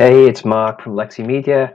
Hey, it's Mark from Lexi Media,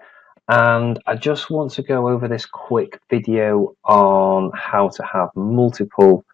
and I just want to go over this quick video on how to have multiple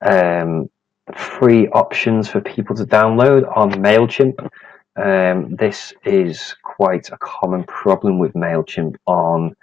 um, free options for people to download on MailChimp. Um, this is quite a common problem with MailChimp on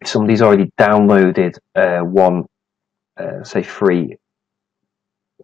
if somebody's already downloaded uh, one, uh, say, free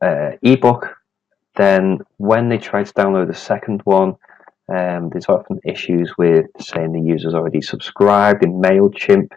uh, ebook, then when they try to download the second one, um, there's often issues with saying the user's already subscribed in MailChimp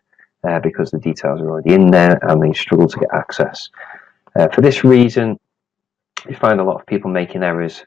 uh, because the details are already in there and they struggle to get access. Uh, for this reason, you find a lot of people making errors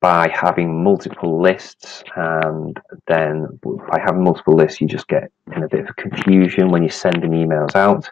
by having multiple lists and then by having multiple lists you just get in a bit of confusion when you're sending emails out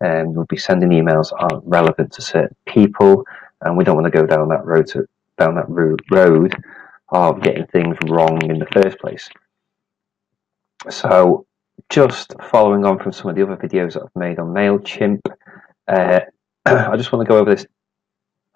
and um, we'll be sending emails aren't relevant to certain people and we don't want to go down that road to down that road of getting things wrong in the first place. So just following on from some of the other videos that I've made on MailChimp, uh, I just want to go over this,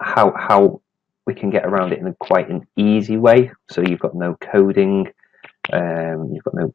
how, how we can get around it in a quite an easy way. So you've got no coding, um, you've got no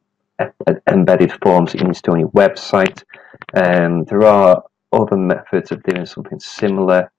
embedded forms that you do on your website. Um, there are other methods of doing something similar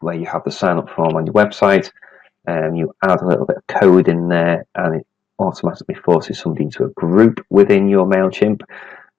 where you have the sign up form on your website um, you add a little bit of code in there and it automatically forces somebody into a group within your MailChimp.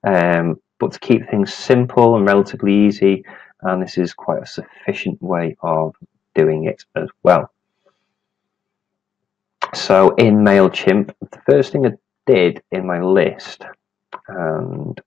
Um, but to keep things simple and relatively easy, and this is quite a sufficient way of doing it as well. So in MailChimp, the first thing I did in my list, and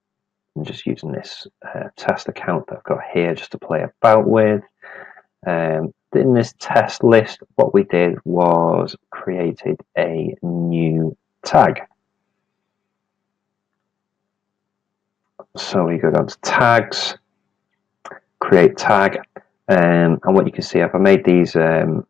I'm just using this uh, test account that I've got here just to play about with. Um, in this test list, what we did was created a new tag. So we go down to tags, create tag, um, and what you can see, if I made these um,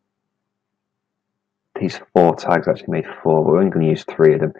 these four tags, actually made four, but we're only going to use three of them.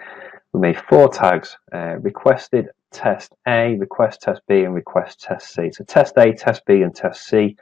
We made four tags, uh, requested test A, request test B, and request test C. So test A, test B, and test C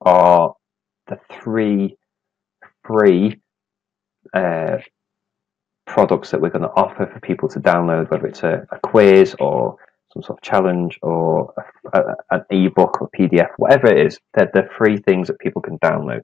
are the three free uh, products that we're going to offer for people to download, whether it's a, a quiz or some sort of challenge or a, a, an ebook or PDF, whatever it is, they're, they're free things that people can download.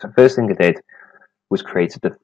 So first thing I did was created the,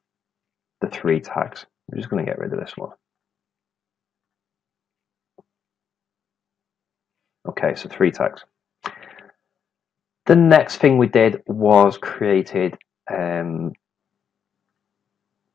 the three tags. I'm just going to get rid of this one. Okay, so three tags. The next thing we did was created um,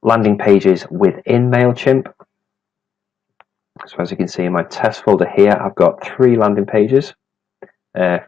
landing pages within MailChimp. So as you can see in my test folder here, I've got three landing pages, uh,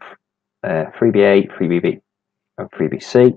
uh, freebie A, freebie B, and freebie C.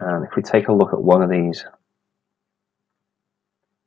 And if we take a look at one of these,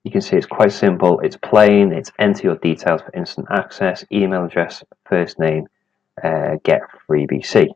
you can see it's quite simple. It's plain. It's enter your details for instant access, email address, first name, uh, get freebie C.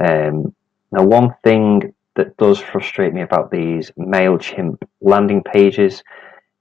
Um, now, one thing that does frustrate me about these MailChimp landing pages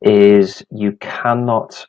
is you cannot,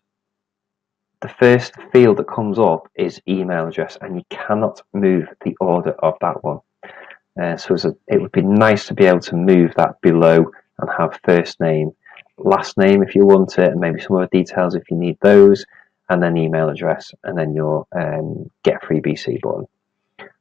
the first field that comes up is email address, and you cannot move the order of that one. Uh, so a, it would be nice to be able to move that below and have first name, last name if you want it, and maybe some other details if you need those, and then email address, and then your um, get freebie C button.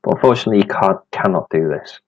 But unfortunately, you can't, cannot do this.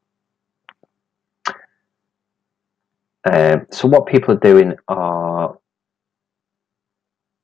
Um, so what people are doing are,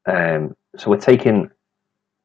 um, so we're taking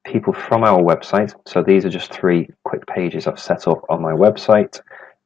people from our website. So these are just three quick pages I've set up on my website.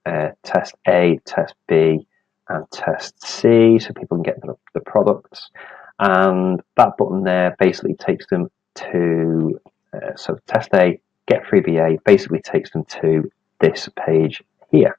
Uh, test A, test B, and test C, so people can get the, the products. And that button there basically takes them to, uh, so test A, get freebie A basically takes them to this page here.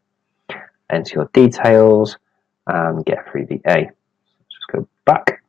Enter your details and get freebie A. Just go back.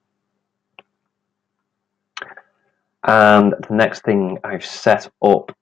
And the next thing I've set up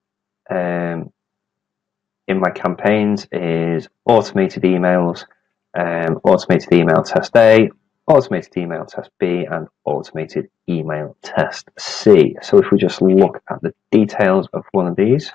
um, in my campaigns is automated emails, um, automated email test A, automated email test B and automated email test C. So if we just look at the details of one of these.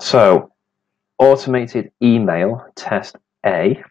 So automated email test A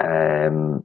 um,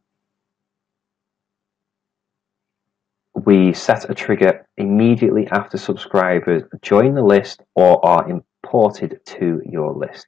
we set a trigger immediately after subscribers join the list or are imported to your list.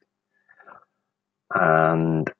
And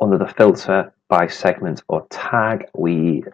under the filter by segment or tag, we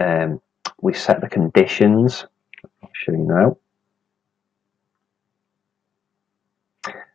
um, we set the conditions. I'll show you now.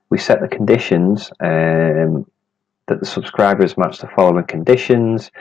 We set the conditions um, that the subscribers match the following conditions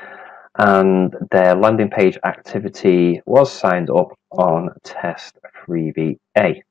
and their landing page activity was signed up on test freebie A.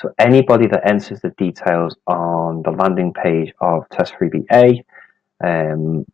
So anybody that enters the details on the landing page of test freebie A, um,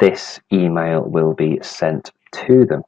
this email will be sent to them.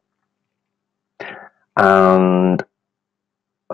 And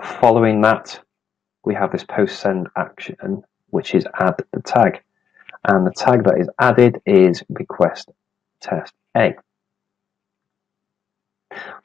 following that, we have this post send action, which is add the tag. And the tag that is added is request test A.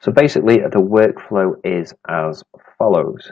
So basically the workflow is as follows.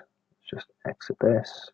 Just exit this.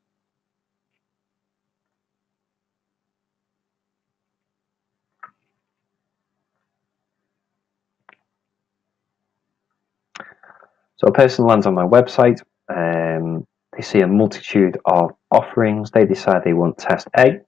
So a person lands on my website, um, they see a multitude of offerings, they decide they want test A,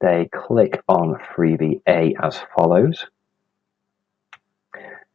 they click on freebie A as follows.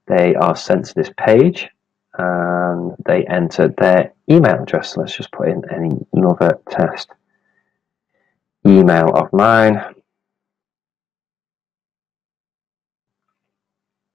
They are sent to this page and they enter their email address. Let's just put in any another test email of mine.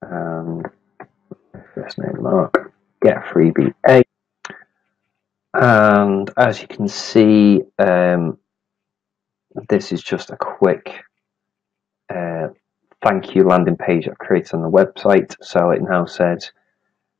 And first name Mark, get freebie A. And as you can see, um, this is just a quick uh, thank you landing page I've created on the website. So it now says,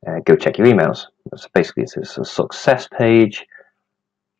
uh, go check your emails. So basically, it's a success page.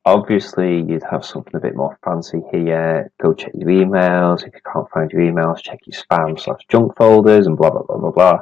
Obviously, you'd have something a bit more fancy here. Go check your emails. If you can't find your emails, check your spam slash junk folders and blah, blah, blah, blah, blah.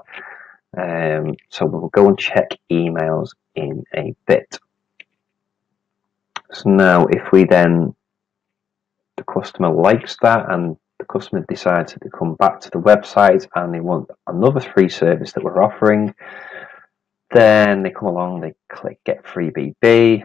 Um, so we'll go and check emails in a bit. So now if we then, the customer likes that and the customer decides to come back to the website and they want another free service that we're offering, then they come along, they click get freebie B.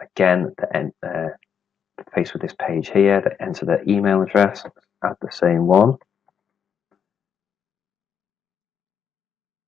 Again, the uh, face with this page here, they enter their email address, add the same one.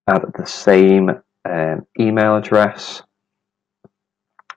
Add the same um, email address.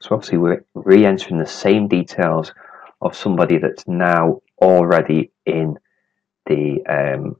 So obviously we're re-entering the same details of somebody that's now already in the um,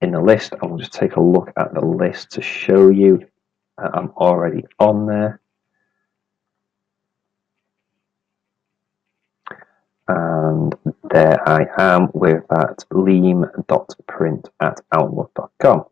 in the list. I'll just take a look at the list to show you I'm already on there. And there I am with that leam.print at outlook.com.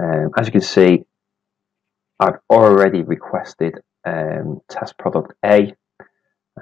Um, as you can see, I've already requested um, test product A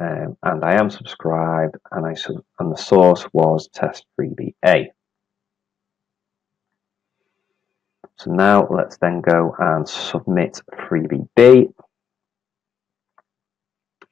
um, and I am subscribed and I and the source was test freebie A. So now let's then go and submit freebie B.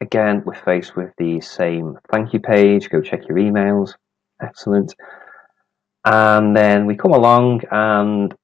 Again, we're faced with the same thank you page. Go check your emails. Excellent. And then we come along and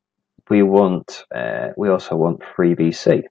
we want, uh, we also want freebie C.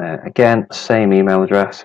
Uh, again, same email address,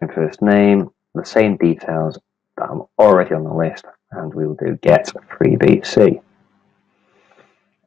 same first name, the same details that I'm already on the list, and we will do get freebie C.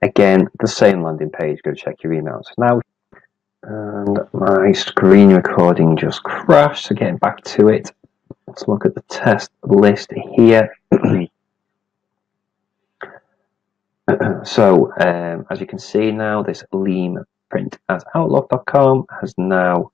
Again, the same landing page, go check your emails. Now, and my screen recording just crashed, so getting back to it, let's look at the test list here. so um, as you can see now, this leam print at outlook.com has now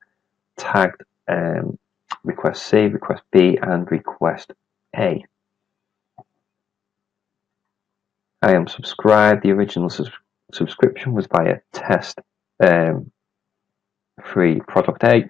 tagged um, request C, request B, and request A. I am subscribed. The original subscription was via test um, free product A.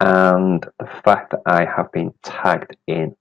And the fact that I have been tagged in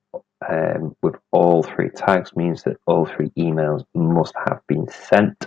um, with all three tags means that all three emails must have been sent.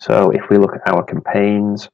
So if we look at our campaigns,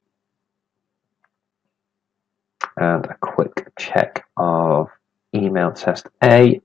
and a quick check of email test A.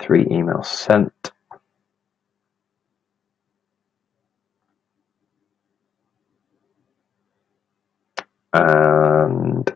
Three emails sent. And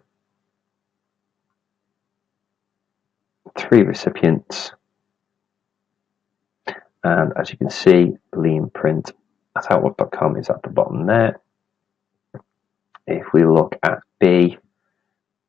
three recipients. And as you can see, Liam print at outlook.com is at the bottom there. If we look at B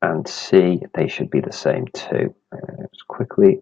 and C, they should be the same too. Uh, just quickly,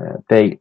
uh, B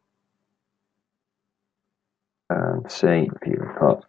and C, view report.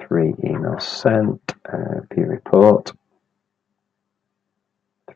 Three emails sent, uh, view report.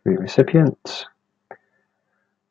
Three recipients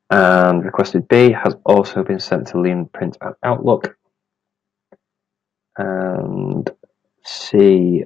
and requested B has also been sent to Liam Print at Outlook. And C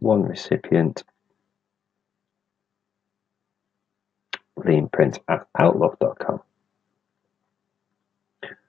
one recipient Liam Print at Outlook.com.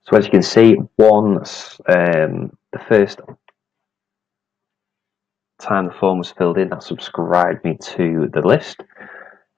So as you can see, once um, the first time the form was filled in, that subscribed me to the list.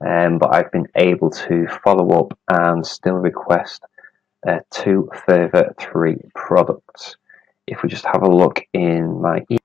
Um, but I've been able to follow up and still request uh, two further three products. If we just have a look in my e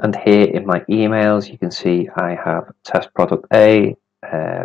and here in my emails, you can see I have test product A, uh,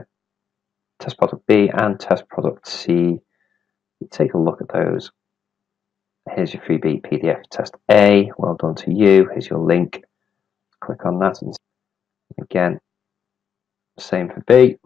test product B, and test product C. You take a look at those Here's your freebie PDF test A. Well done to you. Here's your link. Click on that and again, same for B.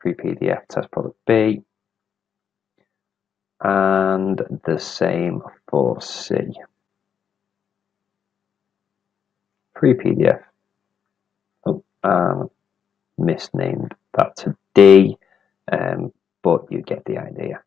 Free PDF test product B. And the same for C. Free PDF. Oh, um, misnamed that to D. Um, but you get the idea.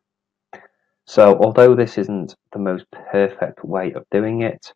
So although this isn't the most perfect way of doing it,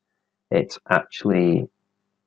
it's actually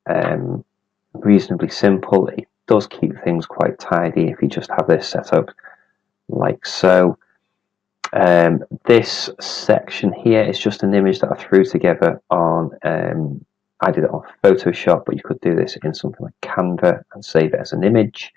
um, reasonably simple. It does keep things quite tidy if you just have this set up like so. Um, this section here is just an image that I threw together on, um, I did it on Photoshop, but you could do this in something like Canva and save it as an image.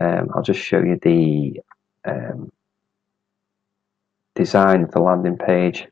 Um, I'll just show you the um, design of the landing page.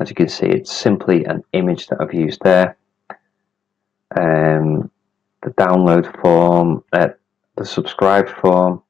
As you can see, it's simply an image that I've used there. Um, the download form, uh, the subscribe form,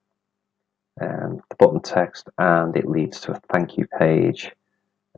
um, the button text, and it leads to a thank you page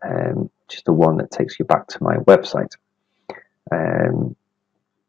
um, which is the one that takes you back to my website. Um,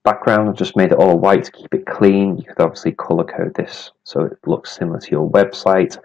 background, I've just made it all white to keep it clean. You could obviously color code this so it looks similar to your website.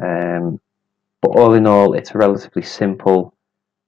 Um, but all in all, it's a relatively simple,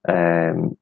um,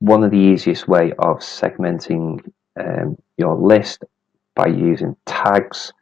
one of the easiest way of segmenting um, your list by using tags.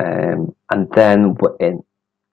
Um, and then in,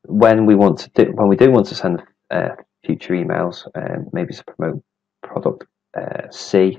when we want to do, when we do want to send uh, future emails, um, maybe to promote product uh, C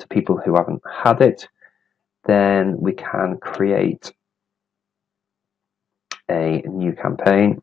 to people who haven't had it, then we can create a new campaign,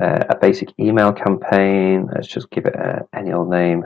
uh, a basic email campaign. Let's just give it a, any old name.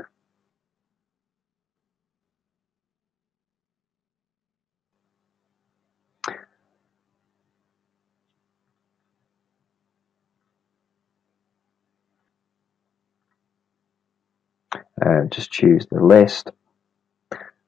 uh, just choose the list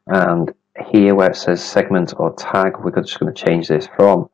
and here where it says segment or tag we're just going to change this from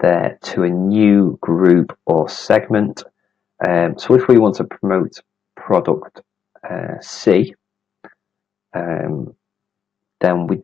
there to a new group or segment um, so if we want to promote product uh, C um, then we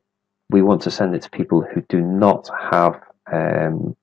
we want to send it to people who do not have um,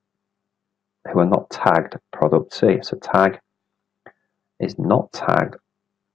who are not tagged product C so tag is not tagged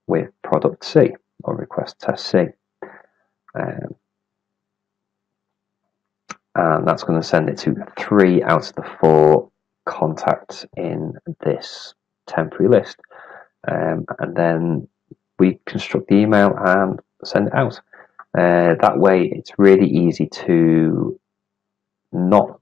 with product C or request test C. Um, and that's going to send it to three out of the four contacts in this temporary list. Um, and then we construct the email and send it out. Uh, that way, it's really easy to not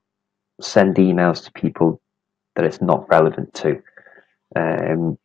send emails to people that it's not relevant to. Um,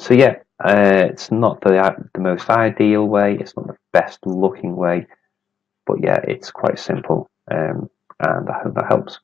so yeah, uh, it's not the the most ideal way. It's not the best looking way, but yeah, it's quite simple, um, and I hope that helps.